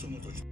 その時。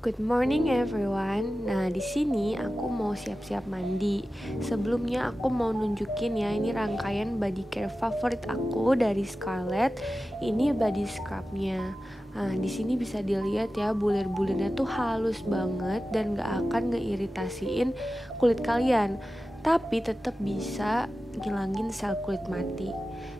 Good morning everyone. Nah, di sini aku mau siap-siap mandi. Sebelumnya aku mau nunjukin ya ini rangkaian body care favorit aku dari Scarlett. Ini body scrubnya. Nah, di sini bisa dilihat ya bulir-bulirnya tuh halus banget dan gak akan ngeiritasiin kulit kalian. Tapi tetap bisa ngilangin sel kulit mati.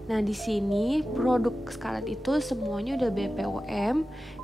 Nah, di sini produk Scarlett itu semuanya udah BPOM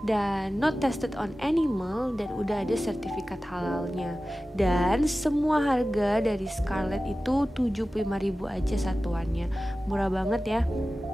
dan not tested on animal dan udah ada sertifikat halalnya. Dan semua harga dari Scarlett itu 75.000 aja satuannya. Murah banget ya.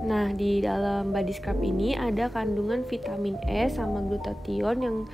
Nah, di dalam body scrub ini ada kandungan vitamin E sama glutathione yang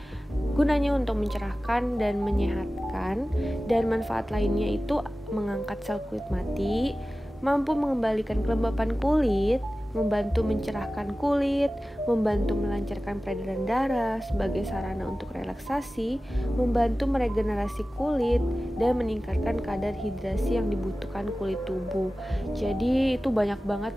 gunanya untuk mencerahkan dan menyehatkan dan manfaat lainnya itu mengangkat sel kulit mati, mampu mengembalikan kelembapan kulit, membantu mencerahkan kulit, membantu melancarkan peredaran darah sebagai sarana untuk relaksasi, membantu meregenerasi kulit, dan meningkatkan kadar hidrasi yang dibutuhkan kulit tubuh. Jadi itu banyak banget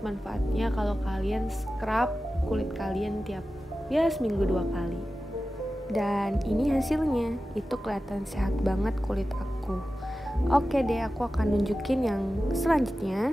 manfaatnya kalau kalian scrub kulit kalian tiap ya seminggu dua kali. Dan ini hasilnya, itu kelihatan sehat banget kulit aku. Oke deh, aku akan nunjukin yang selanjutnya.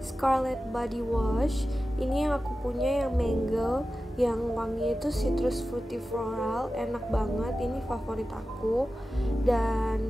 Scarlet Body Wash. Ini yang aku punya yang mango, yang wangi itu citrus fruity floral, enak banget. Ini favorit aku. Dan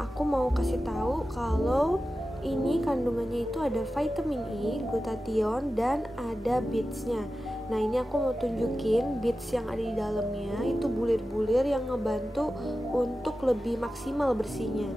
aku mau kasih tahu kalau ini kandungannya itu ada vitamin E, glutathione, dan ada beatsnya. Nah ini aku mau tunjukin beats yang ada di dalamnya itu bulir-bulir yang ngebantu untuk lebih maksimal bersihnya.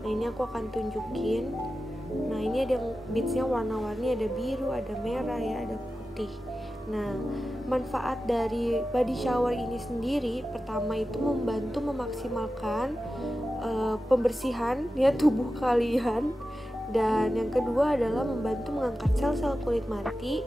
Nah ini aku akan tunjukin. Nah ini ada yang beatsnya warna-warni ada biru, ada merah ya, ada putih. Nah manfaat dari body shower ini sendiri pertama itu membantu memaksimalkan uh, pembersihan ya tubuh kalian dan yang kedua adalah membantu mengangkat sel-sel kulit mati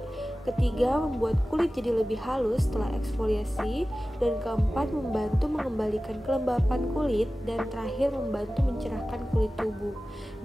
Ketiga, membuat kulit jadi lebih halus setelah eksfoliasi. Dan keempat, membantu mengembalikan kelembapan kulit. Dan terakhir, membantu mencerahkan kulit tubuh.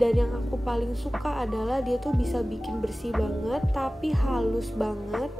Dan yang aku paling suka adalah dia tuh bisa bikin bersih banget, tapi halus banget.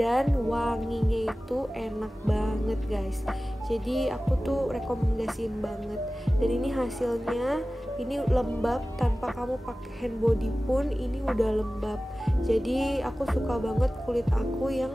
Dan wanginya itu enak banget guys. Jadi aku tuh rekomendasiin banget. Dan ini hasilnya, ini lembab tanpa kamu pakai hand body pun ini udah lembab. Jadi aku suka banget kulit aku yang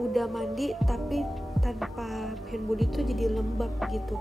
udah mandi tapi tanpa hand body itu jadi lembab gitu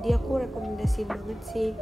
jadi aku rekomendasi banget sih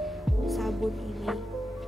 sabun ini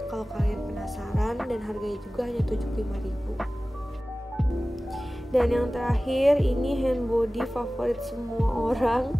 kalau kalian penasaran dan harganya juga hanya 75.000 dan yang terakhir ini hand body favorit semua orang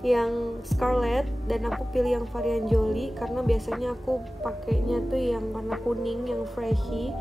yang Scarlett dan aku pilih yang varian Jolie karena biasanya aku pakainya tuh yang warna kuning yang freshy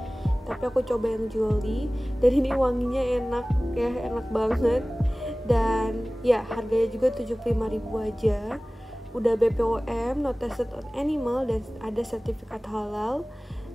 tapi aku coba yang Jolie dan ini wanginya enak ya enak banget dan ya harganya juga 75.000 aja. Udah BPOM, not tested on animal dan ada sertifikat halal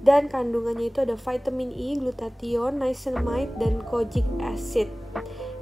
dan kandungannya itu ada vitamin E, glutathione, niacinamide dan kojic acid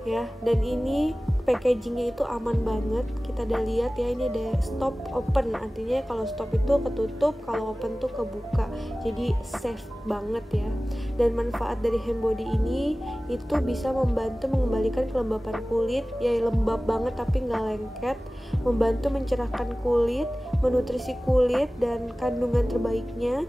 ya. Dan ini packagingnya itu aman banget. Kita udah lihat ya ini ada stop open. Artinya kalau stop itu ketutup kalau open tuh kebuka. Jadi safe banget ya. Dan manfaat dari hand body ini itu bisa membantu mengembalikan kelembapan kulit. Ya lembab banget tapi nggak lengket. Membantu mencerahkan kulit menutrisi kulit dan kandungan terbaiknya.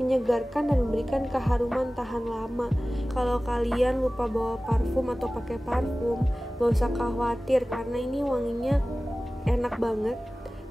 Menyegarkan dan memberikan keharuman tahan lama. Kalau kalian lupa bawa parfum atau pakai parfum gak usah khawatir karena ini wanginya enak banget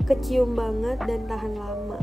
kecium banget dan tahan lama.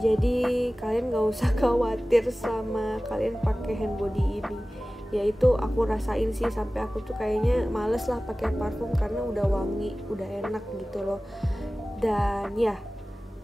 Jadi kalian gak usah khawatir sama kalian pakai hand body ini. Ya itu aku rasain sih sampai aku tuh kayaknya males lah pakai parfum karena udah wangi udah enak gitu loh. Dan ya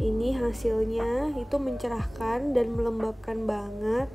ini hasilnya itu mencerahkan dan melembabkan banget.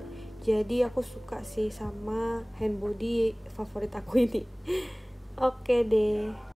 Jadi aku suka sih sama hand body favorit aku ini. Oke deh